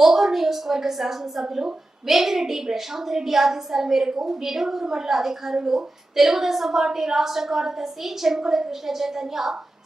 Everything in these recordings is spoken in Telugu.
కోవూరు నియోజకవర్గ శాసనసభ్యులు వేమిరెడ్డి ప్రశాంత్ రెడ్డి ఆదేశాల మేరకు నిడూరు మండల అధికారులు తెలుగుదేశం పార్టీ రాష్ట్ర కార్యదర్శి చెముకుల కృష్ణ చైతన్య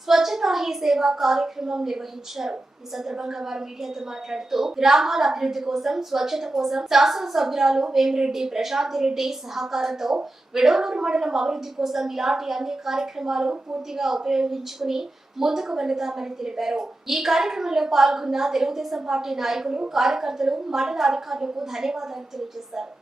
స్వచ్ఛతా హీ సేవ కార్యక్రమం నిర్వహించారు. ఈ సందర్భంగా వారు మీడియాతో మాట్లాడుతూ గ్రామాల అభివృద్ధి కోసం స్వచ్ఛత కోసం శాసనసభ్యురాలు వేమిరెడ్డి ప్రశాంతి రెడ్డి సహకారంతో విడవలూరు మండలం అభివృద్ధి కోసం ఇలాంటి అన్ని కార్యక్రమాలు పూర్తిగా ఉపయోగించుకుని ముందుకు వెళతామని తెలిపారు. ఈ కార్యక్రమంలో పాల్గొన్న తెలుగుదేశం పార్టీ నాయకులు కార్యకర్తలు మండల అధికారులకు ధన్యవాదాలు తెలియజేశారు.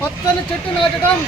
పచ్చని చెట్టు నాటడం.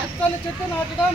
పచ్చని చెట్టు నాటడం.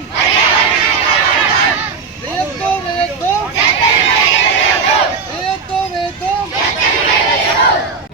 వేయొద్దు వేయొద్దు. వేయొద్దు వేయొద్దు.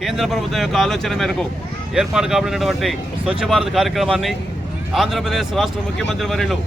కేంద్ర ప్రభుత్వం యొక్క ఆలోచన మేరకు ఏర్పాటు కాబడినటువంటి స్వచ్ఛ భారత్ కార్యక్రమాన్ని ఆంధ్రప్రదేశ్ రాష్ట్ర ముఖ్యమంత్రి వర్యులు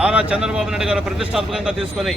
నారా చంద్రబాబు నాయుడు గారు ప్రతిష్టాత్మకంగా తీసుకొని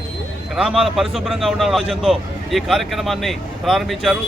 గ్రామాల పరిశుభ్రంగా ఉండాలనే ఆలోచనతో ఈ కార్యక్రమాన్ని ప్రారంభించారు.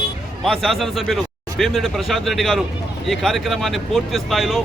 మా శాసనసభ్యులు భీమిరెడ్డి ప్రశాంత్ రెడ్డి గారు ఈ కార్యక్రమాన్ని పూర్తి స్థాయిలో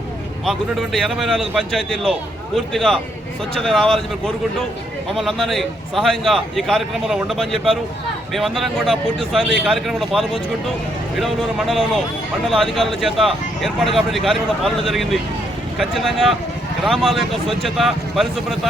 మాకున్నటువంటి ఎనభై నాలుగు పంచాయతీల్లో పూర్తిగా స్వచ్ఛత రావాలని చెప్పి కోరుకుంటూ మమ్మల్ని అందరినీ సహాయంగా ఈ కార్యక్రమంలో ఉండమని చెప్పారు. మేమందరం కూడా పూర్తి స్థాయిలో ఈ కార్యక్రమంలో పాల్పంచుకుంటూ విడవలూరు మండలంలో మండల అధికారుల చేత ఏర్పాటు కాబట్టి ఈ కార్యక్రమంలో పాల్గొనడం జరిగింది. ఖచ్చితంగా గ్రామాల యొక్క స్వచ్ఛత పరిశుభ్రత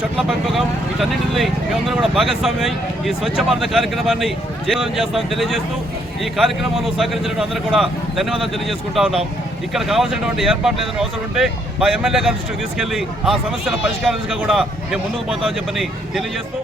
చెట్ల పెంపకం వీటన్నింటినీ మేమందరం కూడా భాగస్వామ్యం ఈ స్వచ్ఛ భారత కార్యక్రమాన్ని జయప్రదం చేస్తామని తెలియజేస్తూ ఈ కార్యక్రమంలో సహకరించిన అందరూ కూడా ధన్యవాదాలు తెలియజేసుకుంటా ఉన్నాం. ఇక్కడ కావాల్సినటువంటి ఏర్పాట్లు ఏదైనా అవసరం ఉంటే మా ఎమ్మెల్యే గారి దృష్టికి తీసుకెళ్ళి ఆ సమస్యల పరిష్కారం కూడా మేము ముందుకు పోతామని చెప్పని తెలియజేస్తూ